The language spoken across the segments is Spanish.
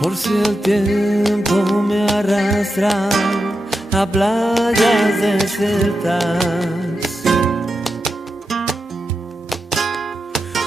Por si el tiempo me arrastra a playas desiertas.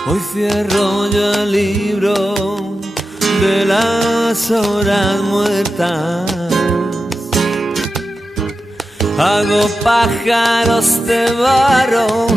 Hoy cierro yo el libro de las horas muertas. Hago pájaros de barro.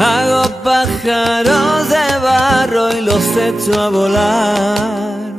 Hago pájaros de barro y los echo a volar.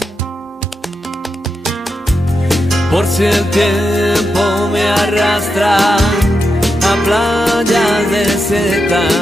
Por si el tiempo me arrastra a playas desertas.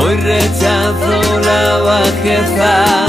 Hoy rechazo la bajeza,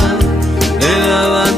el abandono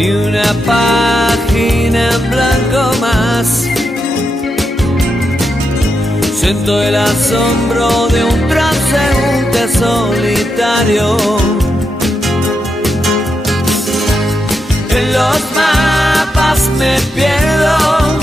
Ni una página en blanco más. Siento el asombro de un transeúnte solitario. En los mapas me pierdo,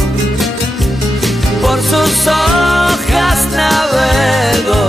por sus hojas navego.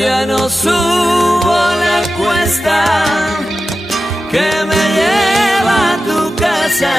Ya no subo la cuesta que me lleva a tu casa.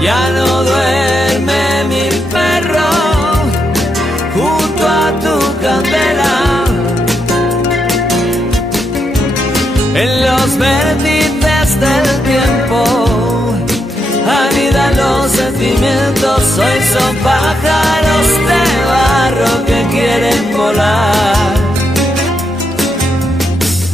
Ya no duerme mi perro junto a tu candela. En los vértices del tiempo anidan los sentimientos. Hoy son pájaros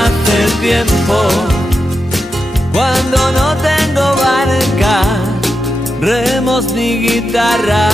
hace tiempo cuando no tengo barca, remos ni guitarra,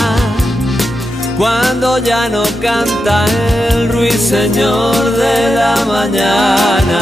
cuando ya no canta el ruiseñor de la mañana.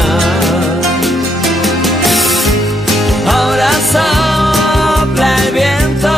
Ahora sopla el viento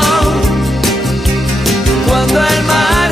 cuando el mar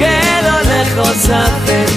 quedó lejos hace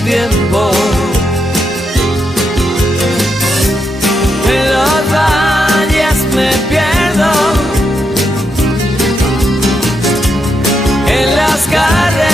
las carreras.